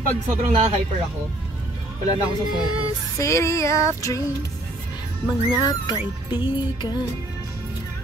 yung pag sobrang na-hyper ako, wala na ako sa focus. City of Dreams, mga kaibigan.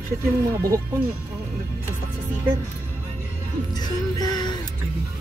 Shit, yung mga buhok ko, ang nagsasak sa siper. Hello.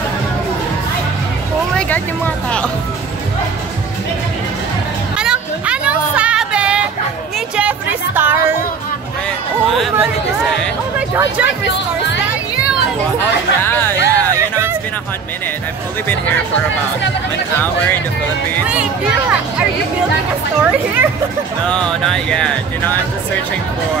Say? Oh my God, Jeffree Star, is you? Oh yeah, yeah. You know, it's been a hot minute. I've only been here for about an hour in the Philippines. Wait, you ha- are you building a store here? No, not yet. You know, I'm just searching for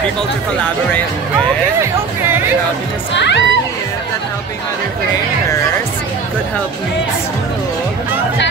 people to collaborate with. okay, okay. You know, because I believe that helping other creators could help me too.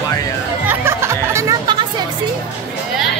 Waria. Oh, Ito, uh, napaka-sexy.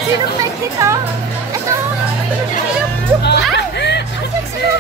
Sino peg dito?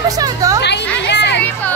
Masyado. Kylie yan. Sorry po.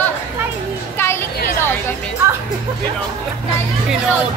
Kylie Hinog. Ah. Kylie Hinog.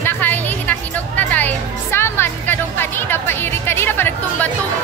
na Kylie, hinahinog na dahil saman kanong kanina, pairi kanina pa nagtumba-tumba.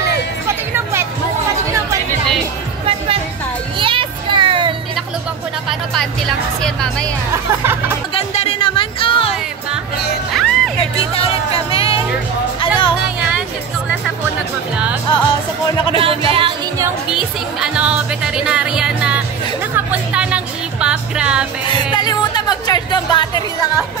Phone ako Grabe ang inyong bising ano, veterinarian na nakapunta ng EPUB. Grabe. Nalimutan mag-charge ng battery lang ako.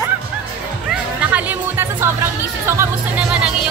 Nakalimutan sa sobrang busy. So, kamusta naman ang iyong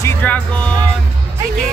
G-Dragon, aka...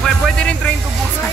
Pwede, pwede rin train to Busan.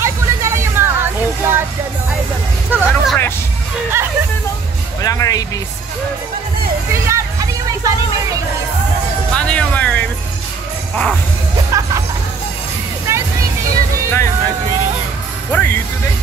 Ay, kulang na lang yung mga yung blood. gano'n. Pero fresh. Walang rabies. Kaya, ano yung may funny may rabies? Paano yung may rabies? Ah, Nice meeting you, Dino. nice, nice meeting you. What are you today?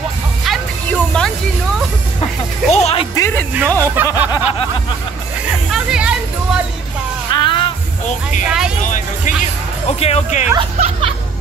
Wa- I'm human, you know? Oh, I didn't know!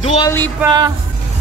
Dua Lipa.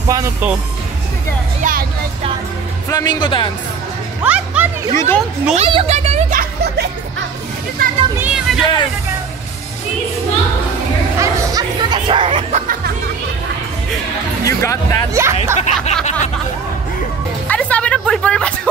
Paano to? Sige, ayan, like that. Flamingo dance. What? Ano yun? You don't know? Ay, yung gano'n yung gano'n. It's not the meme. It's Yes. I'm as good as her. You got that Yeah. right. ano sabi ng bulbul ba ito?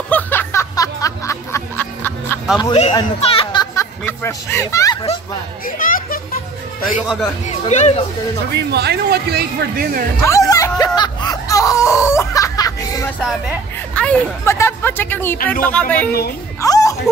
Amoy ano pa. May fresh, may fresh, fresh pa. Tayo ko ganun ako. Sabihin mo, I know what you ate for dinner. oh my God! Oh! May sumasabi? Ay, madam pa check ang ngipin. Baka may... nun. Oh!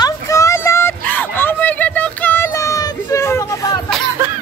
ang kalat! Oh my God, ang kalat! Mga bata.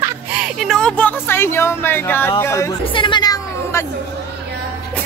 Inuubo ako sa inyo. Oh my God, guys. Gusto naman ang mag...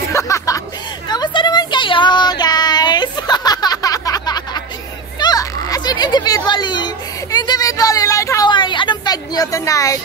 Kamusta naman kayo, guys? Individually, like, how are you? Anong peg niyo tonight?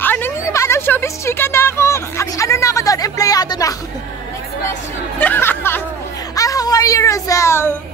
ano hindi ba ng showbiz chika na ako? Ano, ano na ako doon? Empleyado na ako. Next question. ah, how are you, Rozel?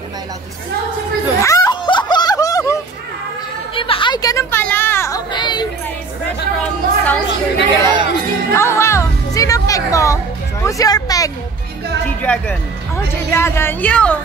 Ow! Iba, ay, ganun pala. Okay. Oh, wow. Sino peg mo? Who's your peg? G-Dragon. Oh, J-Dragon. You?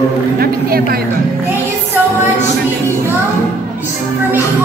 Thank you so much, for me.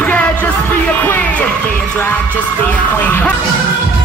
Yeah, just be a queen. Just be a drag, just be a queen.